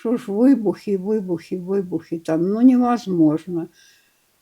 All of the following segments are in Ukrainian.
Что ж выбухи, выбухи, выбухи там, ну невозможно.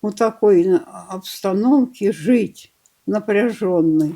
У такой на- обстановке жить напряженной.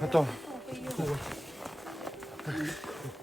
Готово.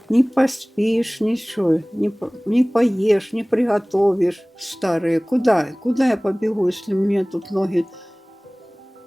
Не поспишь, ничего, не, по- не поешь, не приготовишь старые. Куда, куда я побегу, если мне тут ноги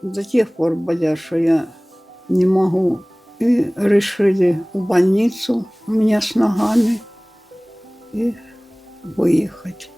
до тех пор болят, что я не могу. И решили в больницу у меня с ногами и выехать.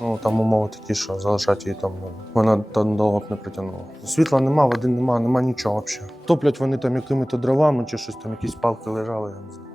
Ну, там умови такі, що залишати її там. ну, Вона там довго б не притягнула. Світла нема, води нема, нема нічого взагалі. Топлять вони там якими-то дровами чи щось там, якісь палки лежали, я не знаю.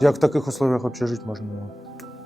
Як в таких условиях взагалі жити можна?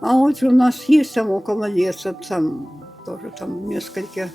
А вот у нас есть там около леса, там тоже там несколько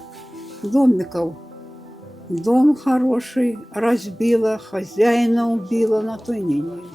домиков. Дом хороший, разбила, хозяина убила на той неделе.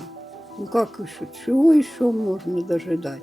Ну как еще, чего еще можно дожидать?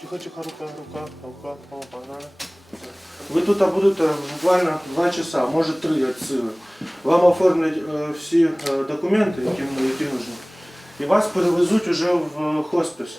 Тихо, тихо, рука, рука, рука, опа, надо. Ви тут будете буквально два часа, може три від сили. Вам оформлять е, всі е, документи, які, які нужні, і вас перевезуть уже в е, хоспис.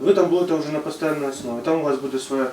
Ви там будете вже на постійній основі. Там у вас буде своє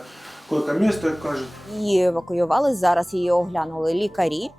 койко-місце, як кажуть. Її евакуювали. Зараз її оглянули лікарі.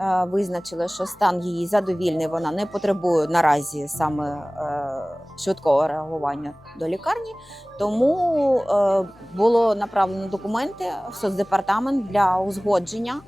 е, Визначили, що стан її задовільний. Вона не потребує наразі саме е, швидкого реагування до лікарні. Тому е, було направлено документи в соцдепартамент для узгодження,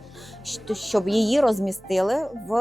щоб її розмістили в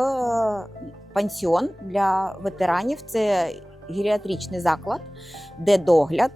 пансіон для ветеранів. Це геріатричний заклад, де догляд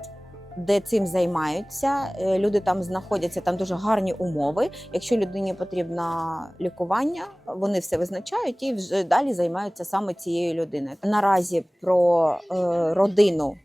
де цим займаються. Е, Люди там знаходяться, там дуже гарні умови. Якщо людині потрібно лікування, вони все визначають і вже далі займаються саме цією людиною. Наразі про е, родину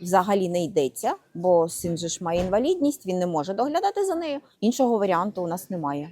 взагалі не йдеться, бо син же ж має інвалідність, він не може доглядати за нею. Іншого варіанту у нас немає.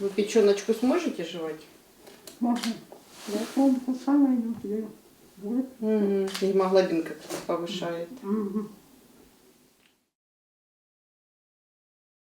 Вы печеночку сможете жевать? Можно? Я помню, самое люблю. Вот. Угу. Гемоглобин как повышает.